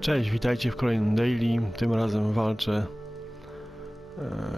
Cześć, witajcie w kolejnym daily. Tym razem walczę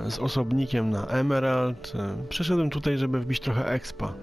e, z osobnikiem na Emerald. E, Przyszedłem tutaj, żeby wbić trochę expa.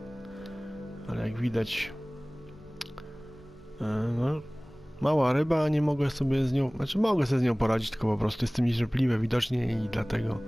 Ale jak widać e, no, mała ryba, nie mogę sobie z nią, znaczy mogę sobie z nią poradzić, tylko po prostu jestem niecierpliwy widocznie i dlatego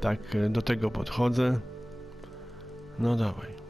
tak do tego podchodzę. No dawaj.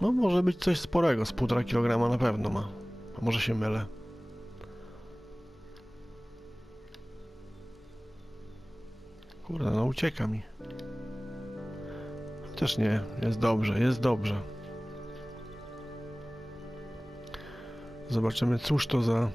No może być coś sporego, z półtora kilograma na pewno ma. A może się mylę. Kurde, no ucieka mi. Chociaż nie, jest dobrze, jest dobrze. Zobaczymy, cóż to za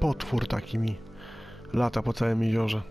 potwór taki mi lata po całym jeziorze.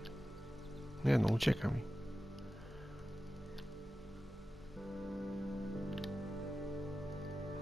Nie no, ucieka mi.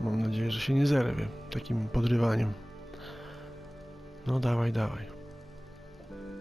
Mam nadzieję, że się nie zerwie takim podrywaniem. No dawaj, dawaj.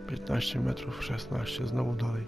15 metrów, 16, znowu dalej.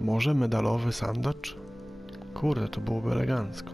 Może medalowy sandacz? Kurde, to byłoby elegancko.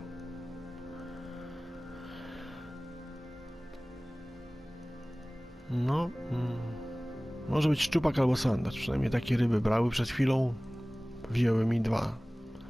No, mm, może być szczupak albo sandacz. Przynajmniej takie ryby brały przed chwilą. Wzięły mi dwa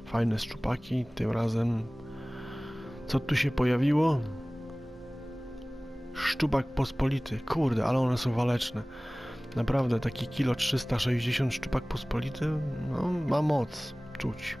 fajne szczupaki. Tym razem co tu się pojawiło? Szczupak pospolity. Kurde, ale one są waleczne. Naprawdę, taki kilo 360 szczupak pospolity, no, ma moc. Czuć.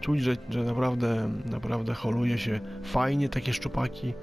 Czuć, że, że naprawdę, naprawdę holuje się fajnie takie szczupaki.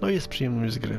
No i jest przyjemność z gry.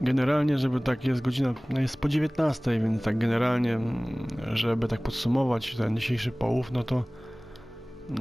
Generalnie, żeby tak jest godzina, no jest po 19, więc tak generalnie, mm, żeby tak podsumować ten dzisiejszy połów, no to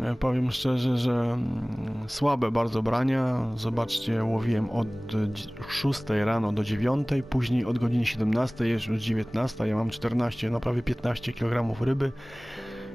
e, powiem szczerze, że mm, słabe bardzo brania. Zobaczcie, łowiłem od 6 rano do 9, później od godziny 17 jest już 19, ja mam 14, no prawie 15 kg ryby.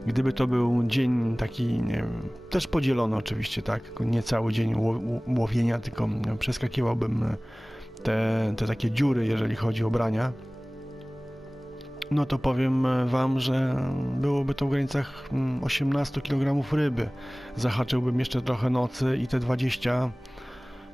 Gdyby to był dzień taki, nie też podzielony oczywiście, tak, nie cały dzień ło- łowienia, tylko przeskakiwałbym e, te, te takie dziury, jeżeli chodzi o brania, no to powiem Wam, że byłoby to w granicach 18 kg ryby. Zahaczyłbym jeszcze trochę nocy i te 20,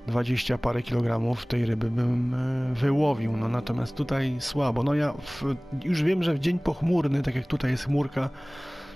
20 parę kilogramów tej ryby bym e, wyłowił. No natomiast tutaj słabo. No ja w, już wiem, że w dzień pochmurny, tak jak tutaj jest chmurka,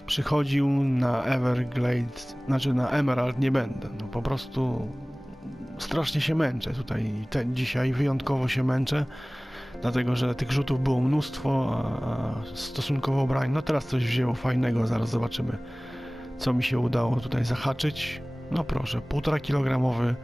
przychodził na Everglades, znaczy na Emerald nie będę. No po prostu strasznie się męczę tutaj. Te, dzisiaj wyjątkowo się męczę, dlatego że tych rzutów było mnóstwo, a, stosunkowo brań. No teraz coś wzięło fajnego, zaraz zobaczymy, co mi się udało tutaj zahaczyć. No proszę, półtora kilogramowy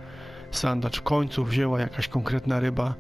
sandacz w końcu wzięła jakaś konkretna ryba.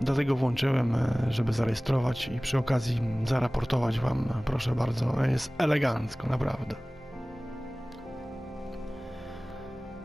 Dlatego włączyłem, e, żeby zarejestrować i przy okazji zaraportować Wam, proszę bardzo, jest elegancko, naprawdę.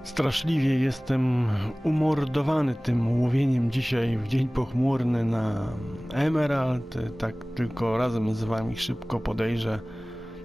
Straszliwie jestem umordowany tym łowieniem dzisiaj w dzień pochmurny na Emerald. Tak tylko razem z wami szybko podejrzę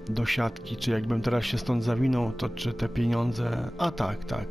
do siatki, czy jakbym teraz się stąd zawinął, to czy te pieniądze... A tak, tak.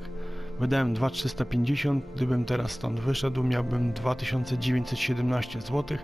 Wydałem 2350, gdybym teraz stąd wyszedł, miałbym 2917 zł.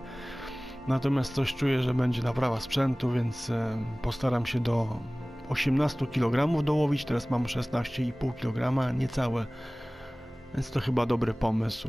Natomiast coś czuję, że będzie naprawa sprzętu, więc e, postaram się do 18 kg dołowić, teraz mam 16,5 kg, niecałe, więc to chyba dobry pomysł.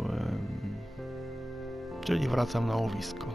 Czyli wracam na łowisko.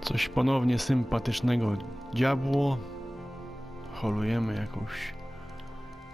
Coś ponownie sympatycznego diabło. Holujemy jakąś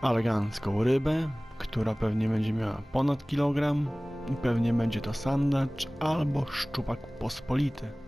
elegancką rybę, która pewnie będzie miała ponad kilogram i pewnie będzie to sandacz albo szczupak pospolity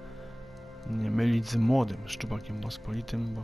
nie mylić z młodym szczupakiem pospolitym, bo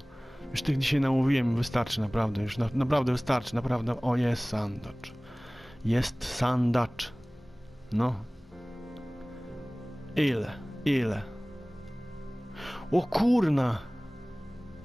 już tych dzisiaj namówiłem, wystarczy naprawdę, już na, naprawdę wystarczy, naprawdę, o jest sandacz. Jest sandacz. No. Ile? Ile? O kurna!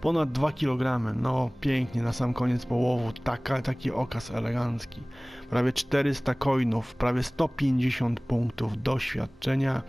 Ponad 2 kg, no pięknie, na sam koniec połowu, taka, taki okaz elegancki. Prawie 400 coinów, prawie 150 punktów doświadczenia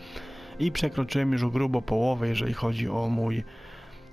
i przekroczyłem już grubo połowę, jeżeli chodzi o mój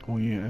mój e, e,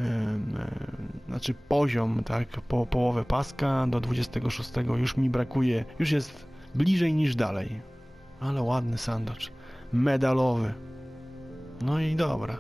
znaczy poziom, tak, po połowę paska do 26 już mi brakuje, już jest bliżej niż dalej. Ale ładny sandacz, medalowy. No i dobra.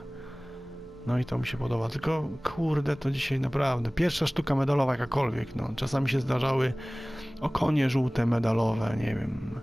No i to mi się podoba, tylko kurde, to dzisiaj naprawdę pierwsza sztuka medalowa jakakolwiek, no. Czasami się zdarzały okonie żółte medalowe, nie wiem,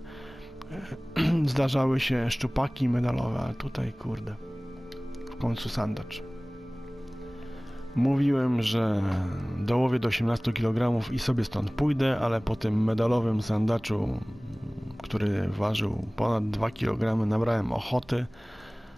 zdarzały się szczupaki medalowe, ale tutaj kurde, w końcu sandacz. Mówiłem, że dołowię do 18 kg i sobie stąd pójdę, ale po tym medalowym sandaczu, który ważył ponad 2 kg, nabrałem ochoty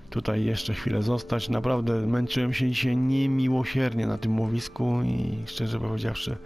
tutaj jeszcze chwilę zostać. Naprawdę męczyłem się dzisiaj niemiłosiernie na tym łowisku i szczerze powiedziawszy,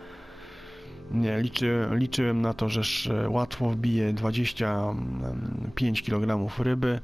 nie, liczy, liczyłem na to, że łatwo wbije 25 kg ryby,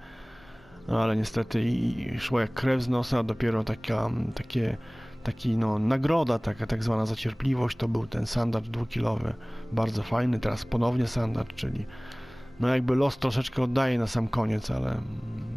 no ale niestety i szło jak krew z nosa, dopiero taka, takie taki no, nagroda, taka tak zwana zacierpliwość, to był ten sandacz dwukilowy, bardzo fajny, teraz ponownie sandacz, czyli no jakby los troszeczkę oddaje na sam koniec, ale,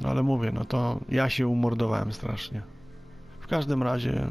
ale mówię, no to ja się umordowałem strasznie. W każdym razie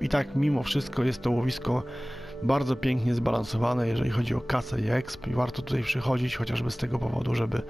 i tak mimo wszystko jest to łowisko bardzo pięknie zbalansowane, jeżeli chodzi o kasę i exp i warto tutaj przychodzić chociażby z tego powodu, żeby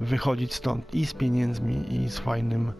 wychodzić stąd i z pieniędzmi i z fajnym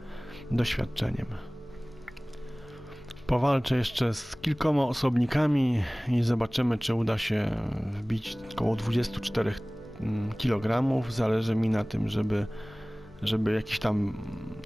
doświadczeniem. Powalczę jeszcze z kilkoma osobnikami i zobaczymy, czy uda się wbić około 24 mm, kg. Zależy mi na tym, żeby, żeby jakiś tam,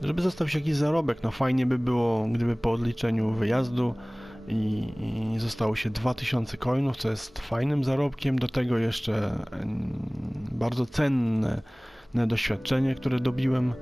żeby został się jakiś zarobek. No fajnie by było, gdyby po odliczeniu wyjazdu i, i zostało się 2000 coinów, co jest fajnym zarobkiem. Do tego jeszcze mm, bardzo cenne doświadczenie, które dobiłem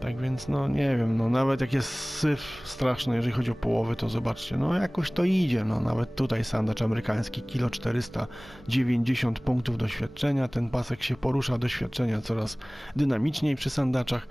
tak więc, no nie wiem, no nawet jak jest syf straszny, jeżeli chodzi o połowy, to zobaczcie, no jakoś to idzie, no nawet tutaj sandacz amerykański, kilo 490 punktów doświadczenia, ten pasek się porusza, doświadczenia coraz dynamiczniej przy sandaczach,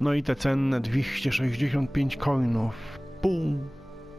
no i te cenne 265 coinów, pół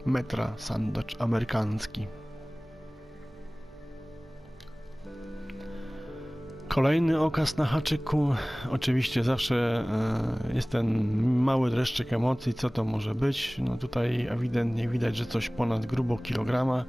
metra sandacz amerykański. Kolejny okaz na haczyku. Oczywiście zawsze e, jest ten mały dreszczyk emocji, co to może być. No tutaj ewidentnie widać, że coś ponad grubo kilograma.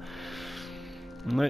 No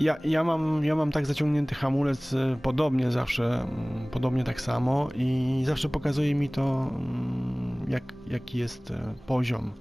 ja, ja, mam, ja mam tak zaciągnięty hamulec e, podobnie zawsze, mm, podobnie tak samo i zawsze pokazuje mi to, mm, jak, jaki jest e, poziom.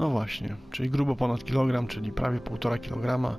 No właśnie, czyli grubo ponad kilogram, czyli prawie 1,5 kilograma.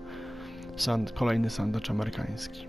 Sand, kolejny sandacz amerykański.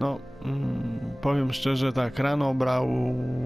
No, mm, powiem szczerze, tak, rano brał,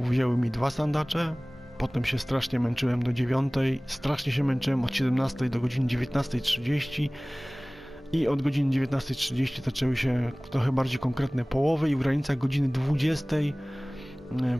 wzięły mi dwa sandacze, potem się strasznie męczyłem do 9, strasznie się męczyłem od 17 do godziny 19.30 i od godziny 19.30 zaczęły się trochę bardziej konkretne połowy i w granicach godziny 20 mm,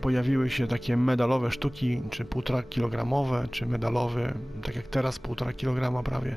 pojawiły się takie medalowe sztuki, czy 1,5 kilogramowe, czy medalowe, tak jak teraz 1,5 kilograma prawie.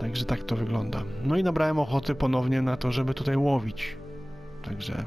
Także tak to wygląda. No i nabrałem ochoty ponownie na to, żeby tutaj łowić. Także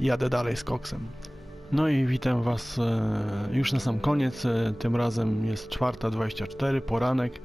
jadę dalej z koksem. No i witam Was e, już na sam koniec. E, tym razem jest 4.24, poranek.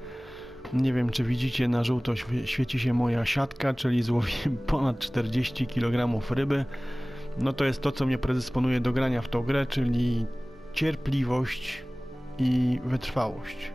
Nie wiem, czy widzicie, na żółto świeci się moja siatka, czyli złowiłem ponad 40 kg ryby. No to jest to, co mnie predysponuje do grania w tą grę, czyli cierpliwość i wytrwałość.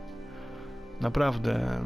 Naprawdę,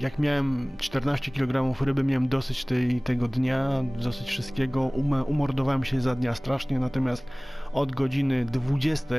jak miałem 14 kg ryby, miałem dosyć tej, tego dnia, dosyć wszystkiego, um, umordowałem się za dnia strasznie, natomiast od godziny 20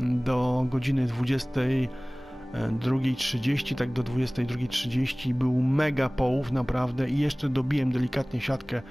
do godziny 22.30, tak do 22.30 był mega połów naprawdę i jeszcze dobiłem delikatnie siatkę, e,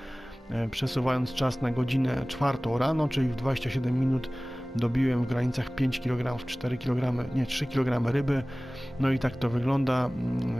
przesuwając czas na godzinę 4 rano, czyli w 27 minut dobiłem w granicach 5 kg, 4 kg, nie 3 kg ryby. No i tak to wygląda. Mm,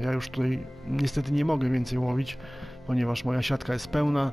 e, ja już tutaj niestety nie mogę więcej łowić, ponieważ moja siatka jest pełna.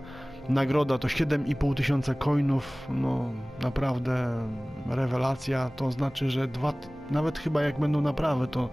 Nagroda to 7,5 tysiąca coinów, no naprawdę rewelacja, to znaczy, że dwa, nawet chyba jak będą naprawy, to,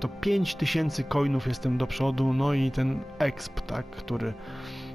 to 5 tysięcy coinów jestem do przodu, no i ten exp, tak, który,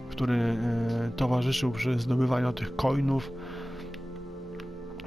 który e, towarzyszył przy zdobywaniu tych coinów,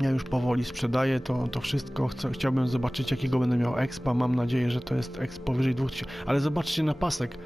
ja już powoli sprzedaję to, to wszystko. Chcę, chciałbym zobaczyć, jakiego będę miał expa. Mam nadzieję, że to jest exp powyżej 2000. Ale zobaczcie na pasek.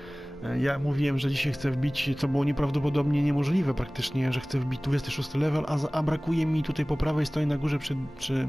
E, ja mówiłem, że dzisiaj chcę wbić, co było nieprawdopodobnie niemożliwe praktycznie, że chcę wbić 26 level, a, a brakuje mi tutaj po prawej stronie na górze przy, przy,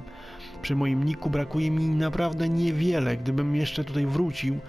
przy moim niku, brakuje mi naprawdę niewiele. Gdybym jeszcze tutaj wrócił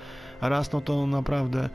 raz, no to naprawdę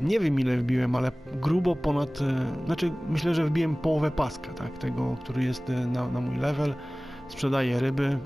nie wiem ile wbiłem, ale grubo ponad, e, znaczy myślę, że wbiłem połowę paska, tak, tego, który jest e, na, na mój level. sprzedaje ryby. Mm,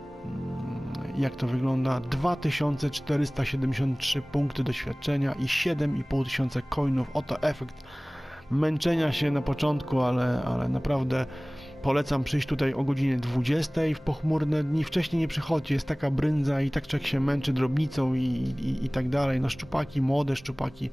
Jak to wygląda? 2473 punkty doświadczenia i 7500 tysiące coinów. Oto efekt męczenia się na początku, ale, ale naprawdę polecam przyjść tutaj o godzinie 20 w pochmurne dni. Wcześniej nie przychodźcie, jest taka brędza i tak człowiek się męczy drobnicą i, i, i tak dalej. No szczupaki, młode szczupaki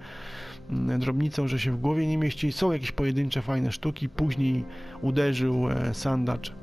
mm, drobnicą, że się w głowie nie mieści. Są jakieś pojedyncze fajne sztuki. Później uderzył e, sandacz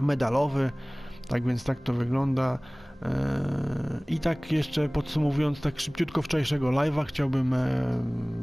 medalowy. Tak więc tak to wygląda. E, I tak jeszcze podsumowując tak szybciutko wczorajszego live'a, chciałbym e,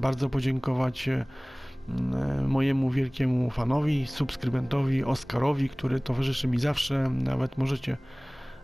bardzo podziękować mojemu wielkiemu fanowi, subskrybentowi Oskarowi, który towarzyszy mi zawsze. Nawet możecie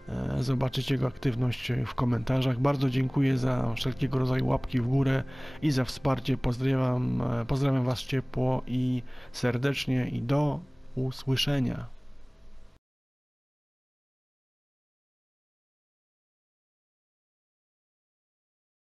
e, zobaczyć jego aktywność w komentarzach. Bardzo dziękuję za wszelkiego rodzaju łapki w górę i za wsparcie. Pozdrawiam, e, pozdrawiam Was ciepło i serdecznie i do usłyszenia.